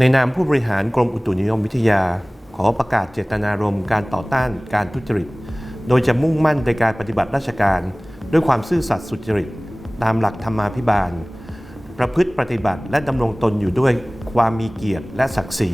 ในนามผู้บริหารกรมอุตุนิยมวิทยา ขอประกาศเจตนารมณ์การต่อต้านการทุจริต โดยจะมุ่งมั่นในการปฏิบัติราชการ ด้วยความซื่อสัตย์สุจริต ตามหลักธรรมาภิบาล ประพฤติปฏิบัติและดำรงตนอยู่ด้วยความมีเกียรติและศักดิ์ศรี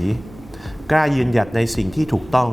กล้ายืนหยัดในสิ่งที่ถูกต้อง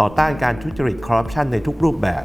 ต่อต้านการทุจริตคอร์รัปชันในทุกรูปแบบ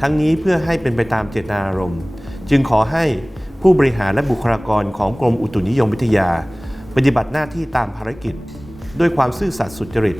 ทั้งนี้เพื่อให้เป็นไปตามเจตนารมณ์ จึงขอให้ผู้บริหารและบุคลากรของกรมอุตุนิยมวิทยา ปฏิบัติหน้าที่ตามภารกิจ ด้วยความซื่อสัตย์สุจริต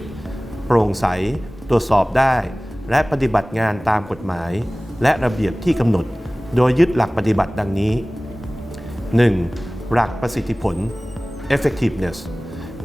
โปร่งใส ตรวจสอบได้ และปฏิบัติงานตามกฎหมาย และระเบียบที่กำหนด โดยยึดหลักปฏิบัติดังนี้ 1. หลักประสิทธิผล effectiveness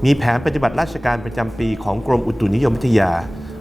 มีแผนปฏิบัติราชการประจำปีของกรมอุตุนิยมวิทยา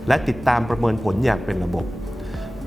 และติดตามประเมินผลอย่างเป็นระบบ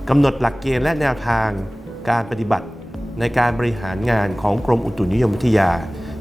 กำหนดหลักเกณฑ์และแนวทางการปฏิบัติในการบริหารงานของกรมอุตุนิยมวิทยา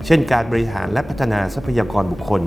เช่นการบริหารและพัฒนาทรัพยากรบุคคล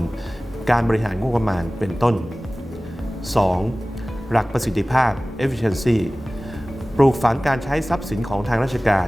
การบริหารงบประมาณเป็นต้น 2. หลักประสิทธิภาพ efficiency ปลูกฝังการใช้ทรัพย์สินของทางราชการ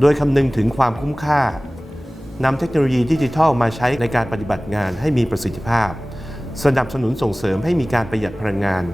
โดยคำนึงถึงความคุ้มค่านำเทคโนโลยีดิจิทัลมาใช้ในการปฏิบัติงานให้มีประสิทธิภาพ สนับสนุนส่งเสริมให้มีการประหยัดพลังงาน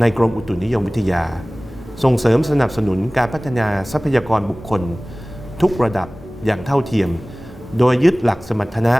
ในกรมอุตุนิยมวิทยา ส่งเสริมสนับสนุนการพัฒนาทรัพยากรบุคคล ทุกระดับอย่างเท่าเทียม โดยยึดหลักสมรรถนะ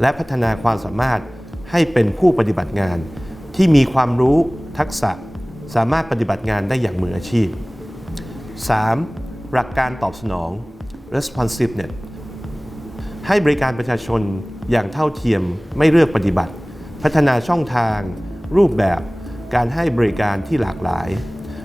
และพัฒนาความสามารถให้เป็นผู้ปฏิบัติงาน ที่มีความรู้ทักษะสามารถปฏิบัติงานได้อย่างมืออาชีพ 3. หลักการตอบสนอง responsiveness ให้บริการประชาชนอย่างเท่าเทียมไม่เลือกปฏิบัติ พัฒนาช่องทาง รูปแบบการให้บริการที่หลากหลาย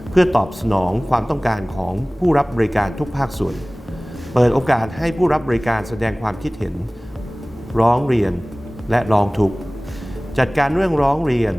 เพื่อตอบสนองความต้องการของผู้รับบริการทุกภาคส่วน เปิดโอกาสให้ผู้รับบริการแสดงความคิดเห็น ร้องเรียนและร้องทุกข์ จัดการเรื่องร้องเรียน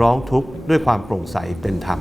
ร้องทุกข์ด้วยความโปร่งใสเป็นธรรม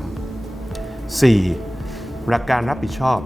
4. หลักการรับผิดชอบ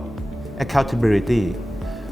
accountability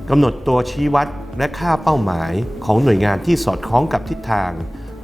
กำหนดตัวชี้วัดและค่าเป้าหมายของหน่วยงานที่สอดคล้องกับทิศทาง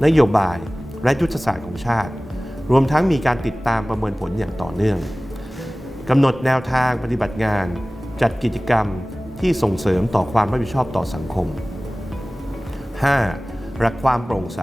นโยบายและยุทธศาสตร์ของชาติ รวมทั้งมีการติดตามประเมินผลอย่างต่อเนื่องกำหนดแนวทางปฏิบัติงาน จัดกิจกรรม ที่ส่งเสริมต่อความรับผิดชอบต่อสังคม 5. หลักความโปร่งใส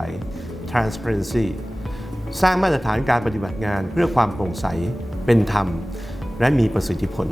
transparency สร้างมาตรฐานการปฏิบัติงานเพื่อความโปร่งใสเป็นธรรม และมีประสิทธิผล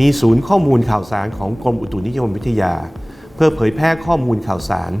มีศูนย์ข้อมูลข่าวสารของกรมอุตุนิยมวิทยา เพื่อเผยแพร่ข้อมูลข่าวสาร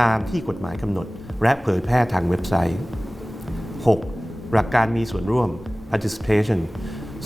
ตามที่กฎหมายกำหนด และเผยแพร่ทางเว็บไซต์ 6. หลักการมีส่วนร่วม participation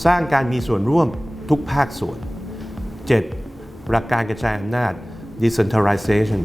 สร้างการมีส่วนร่วมทุกภาคส่วน 7. หลักการกระจายอำนาจ decentralization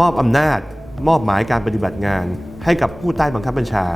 มอบอำนาจมอบหมายการปฏิบัติงาน ให้กับผู้ใต้บังคับบัญชา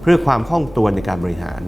เพื่อความคล่องตัวในการบริหาร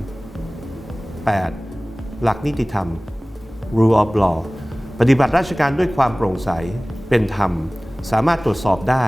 8. หลักนิติธรรม rule of law ปฏิบัติราชการด้วยความโปร่งใสเป็นธรรม สามารถตรวจสอบได้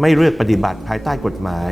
ไม่เลือกปฏิบัติภายใต้กฎหมาย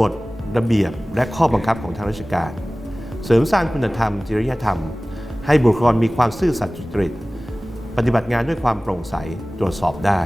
กฎระเบียบและข้อบังคับของทางราชการ เสริมสร้างคุณธรรม จริยธรรม ให้บุคคลมีความซื่อสัตย์สุจริต ปฏิบัติงานด้วยความโปร่งใสตรวจสอบได้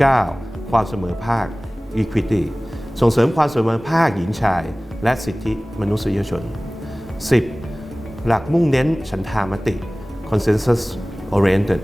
9. ความเสมอภาค equity ส่งเสริมความเสมอภาคหญิงชาย และสิทธิมนุษยชน 10. หลักมุ่งเน้นฉันทามติ consensus oriented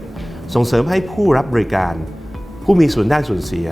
ส่งเสริมให้ผู้รับบริการ ผู้มีส่วนได้ส่วนเสีย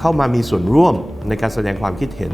เข้ามามีส่วนร่วมในการแสดงความคิดเห็น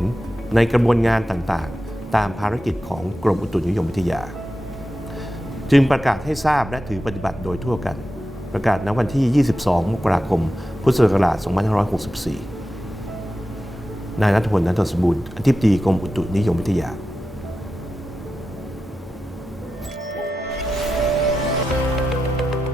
ในกระบวนงานต่างๆ ตามภารกิจของกรมอุตุนิยมวิทยา จึงประกาศให้ทราบและถือปฏิบัติโดยทั่วกัน ประกาศณวันที่ 22 มกราคม พุทธศักราช 2564 นายนัทพลนันทสมบูรณ์อธิบดีกรมอุตุนิยมวิทยา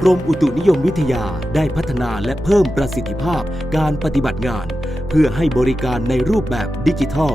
กรมอุตุนิยมวิทยาได้พัฒนาและเพิ่มประสิทธิภาพการปฏิบัติงาน เพื่อให้บริการในรูปแบบดิจิทัล